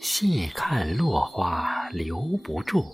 细看落花留不住，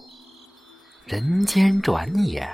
人间转眼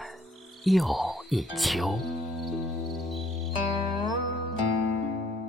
又一秋。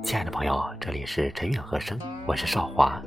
亲爱的朋友，这里是陈远和声，我是少华。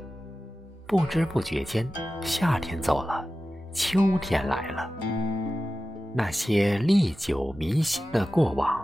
不知不觉间，夏天走了，秋天来了。那些历久弥新的过往，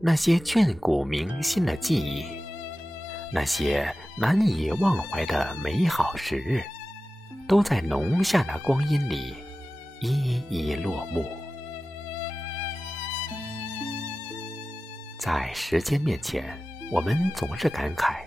那些眷顾铭心的记忆，那些难以忘怀的美好时日，都在浓夏的光阴里一一落幕。在时间面前，我们总是感慨，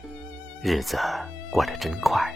日子过得真快。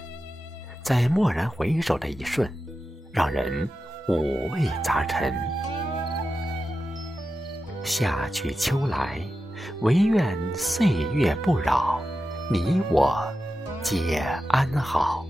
在蓦然回首的一瞬，让人五味杂陈。夏去秋来，唯愿岁月不扰，你我皆安好。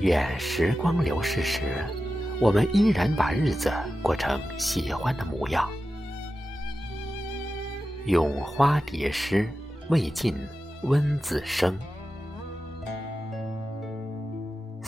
愿时光流逝时，我们依然把日子过成喜欢的模样。咏花蝶诗，未尽温子生。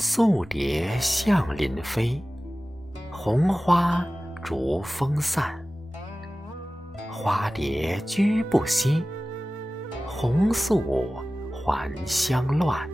素蝶向林飞，红花逐风散。花蝶居不息，红素还香乱。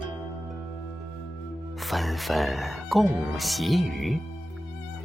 纷纷共习渔，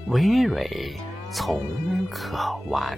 葳蕤从可玩。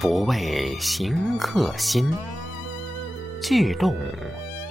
不为行客心，俱动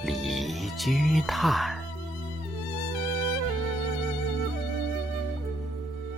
离居叹。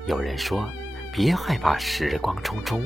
有人说：“别害怕时光匆匆，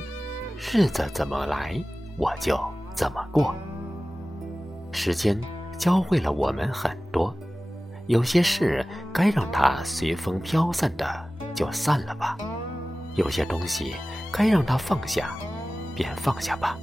日子怎么来，我就怎么过。”时间教会了我们很多，有些事该让它随风飘散的就散了吧，有些东西该让它放下。便放下吧。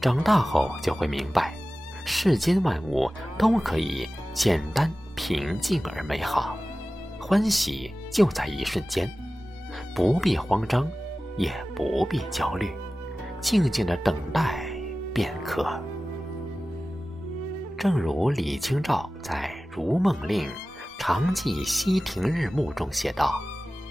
长大后就会明白，世间万物都可以简单、平静而美好，欢喜就在一瞬间，不必慌张，也不必焦虑，静静的等待便可。正如李清照在《如梦令·常记溪亭日暮》中写道：“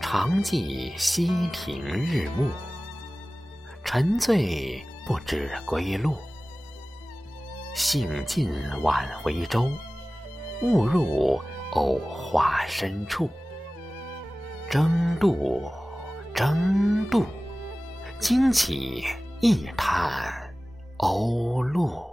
常记溪亭日暮。”沉醉不知归路，兴尽晚回舟，误入藕花深处。争渡，争渡，惊起一滩鸥鹭。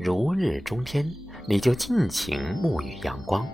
如日中天，你就尽情沐浴阳光；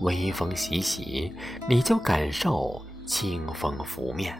微风习习，你就感受。清风拂面，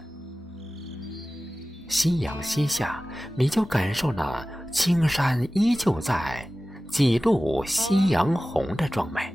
夕阳西下，你就感受那青山依旧在，几度夕阳红的壮美。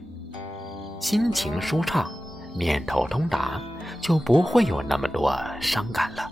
心情舒畅，念头通达，就不会有那么多伤感了。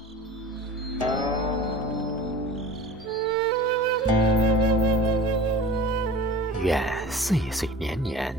愿岁岁年年，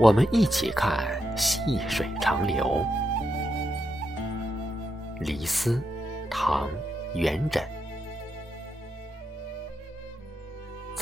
我们一起看细水长流。《离思》唐·元稹。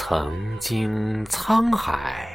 曾经沧海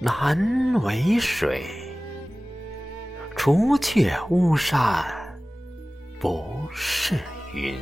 难为水，除却巫山不是云。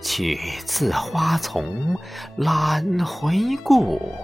去自花丛懒回顾，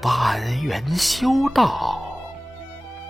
半缘修道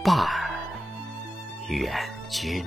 半。缘君，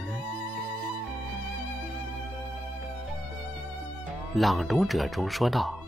朗读者中说道：“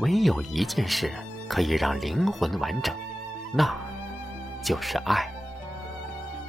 唯有一件事可以让灵魂完整，那就是爱。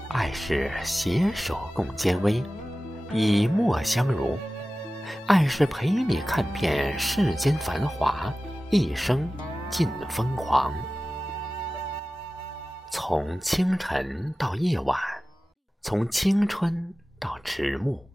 爱是携手共艰危，以沫相濡；爱是陪你看遍世间繁华，一生尽疯狂。从清晨到夜晚。”从青春到迟暮，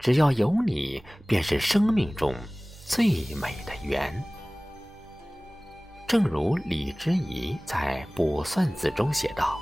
只要有你，便是生命中最美的缘。正如李之仪在《卜算子》中写道：“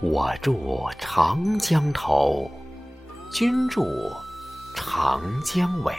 我住长江头，君住长江尾。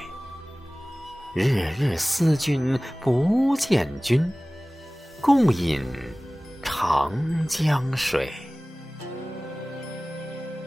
日日思君不见君，共饮长江水。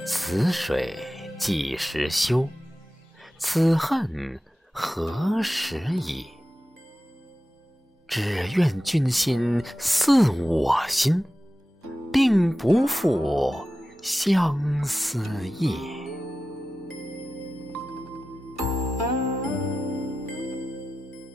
此水几时休？此恨何时已？只愿君心似我心，定不负相思意。”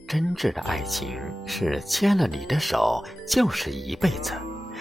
真挚的爱情是牵了你的手就是一辈子，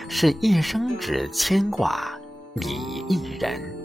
是一生只牵挂你一人。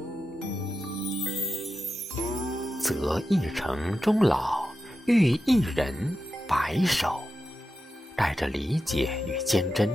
择一城终老，遇一人白首，带着理解与坚贞，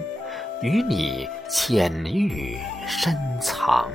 与你浅遇深藏，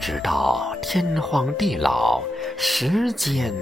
直到天荒地老，时间。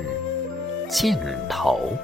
尽头。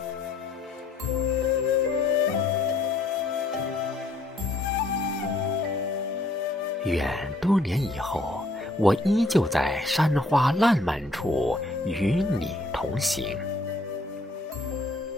愿多年以后，我依旧在山花烂漫处与你同行。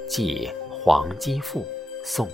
寄黄鸡赋，宋·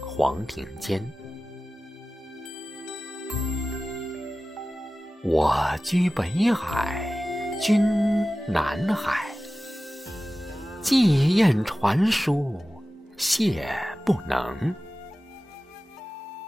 黄庭坚。我居北海，君南海。寄雁传书，谢不能。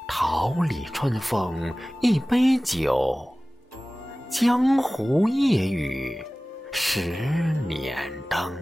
桃李春风一杯酒，江湖夜雨十年灯。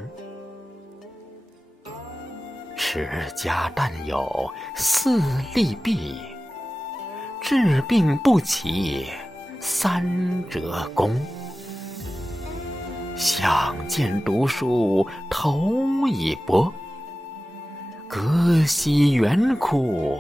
持家但有四利弊，治病不起三折功。想见读书头已薄，隔溪远哭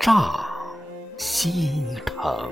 丈心疼。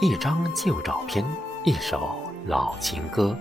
一张旧照片，一首老情歌，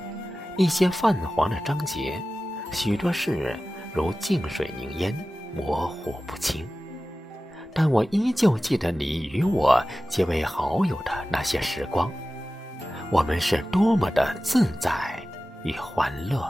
一些泛黄的章节，许多事如静水凝烟，模糊不清。但我依旧记得你与我结为好友的那些时光，我们是多么的自在与欢乐。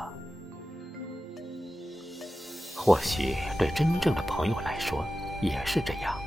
或许对真正的朋友来说也是这样，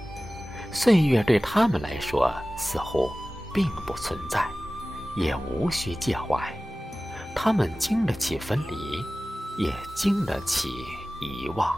岁月对他们来说似乎并不存在，也无需介怀。他们经得起分离，也经得起遗忘。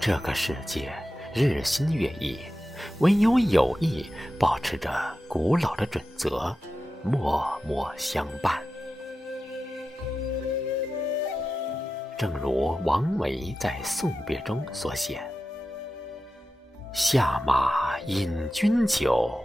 这个世界。日新月异，唯有友谊保持着古老的准则，默默相伴。正如王维在送别中所写：“下马饮君酒，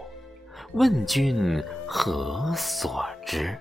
问君何所之？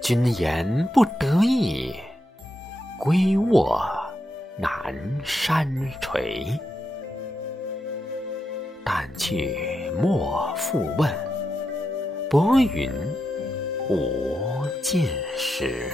君言不得意，归卧南山陲。”但去莫复问，白云无尽时。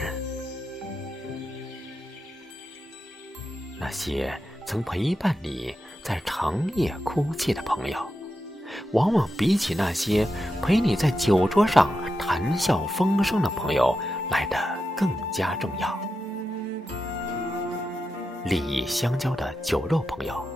那些曾陪伴你在长夜哭泣的朋友，往往比起那些陪你在酒桌上谈笑风生的朋友来的更加重要。利益相交的酒肉朋友。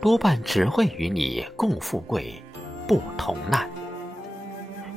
多半只会与你共富贵，不同难。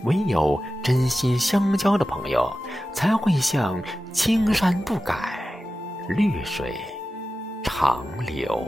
唯有真心相交的朋友，才会像青山不改，绿水长流。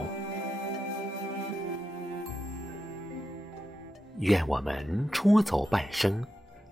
愿我们出走半生，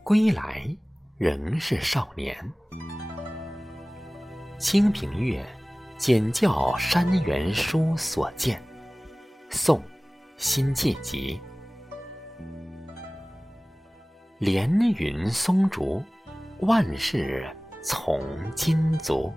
归来仍是少年。清平乐，简教山原书所见。宋，辛弃疾。连云松竹，万事从今足。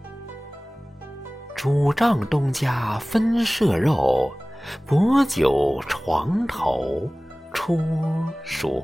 主帐东家分舍肉，薄酒床头出书。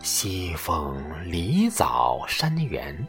西风梨枣山原，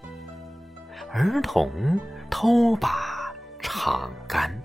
儿童偷把长杆。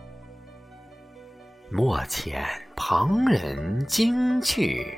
莫遣旁人惊去，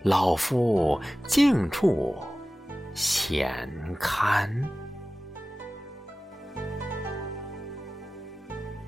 老夫静处闲看。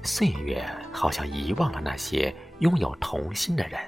岁月好像遗忘了那些拥有童心的人。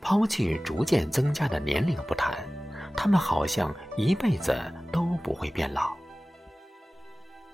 抛弃逐渐增加的年龄不谈，他们好像一辈子都不会变老。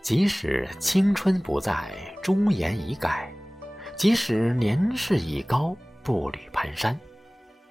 即使青春不在，朱颜已改；即使年事已高，步履蹒跚，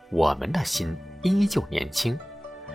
我们的心依旧年轻，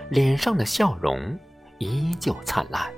脸上的笑容依旧灿烂。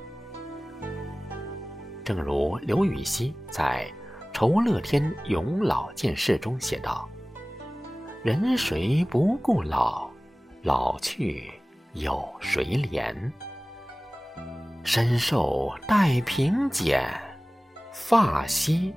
正如刘禹锡在《酬乐天咏老见事》中写道。人谁不顾老？老去有谁怜？身受带平剪，发稀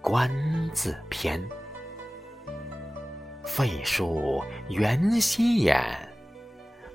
冠自偏。废书元夕眼，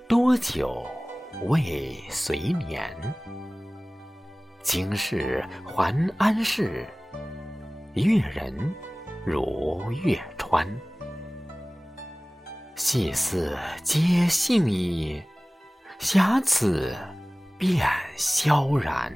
多久未随年？经世还安适，阅人如月川。细思皆幸矣，瑕疵便萧然。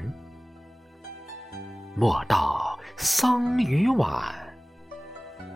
莫道桑榆晚，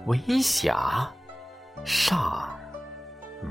为霞尚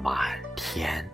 满天。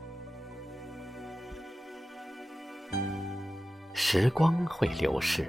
时光会流逝，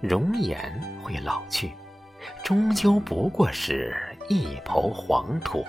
容颜会老去，终究不过是一抔黄土。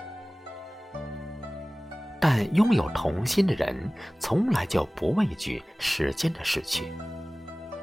但拥有童心的人，从来就不畏惧时间的逝去，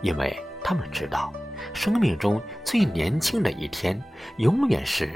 因为他们知道，生命中最年轻的一天，永远是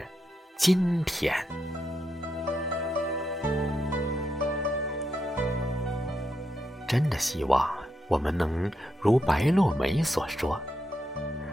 今天。真的希望我们能如白落梅所说，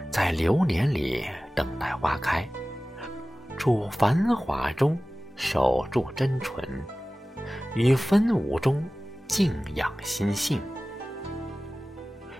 在流年里等待花开，处繁华中守住真纯。于分芜中静养心性。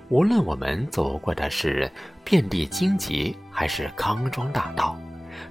无论我们走过的是遍地荆棘，还是康庄大道，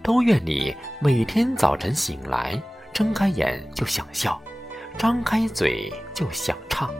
都愿你每天早晨醒来，睁开眼就想笑，张开嘴就想唱，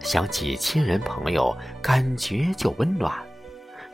想起亲人朋友，感觉就温暖，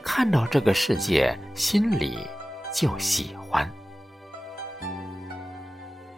看到这个世界，心里就喜欢。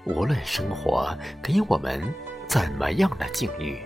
无论生活给我们怎么样的境遇，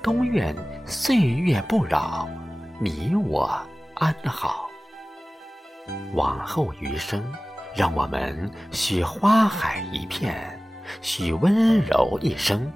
都愿岁月不扰，你我安好。往后余生，让我们许花海一片，许温柔一生，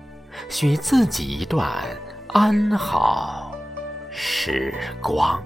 许自己一段安好时光。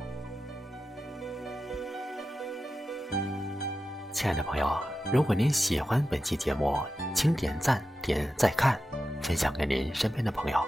亲爱的朋友，如果您喜欢本期节目，请点赞、点再看，分享给您身边的朋友。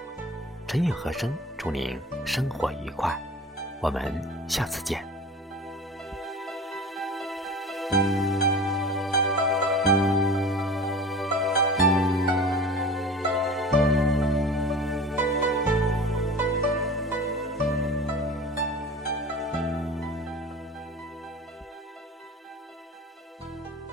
陈韵和声祝您生活愉快，我们下次见。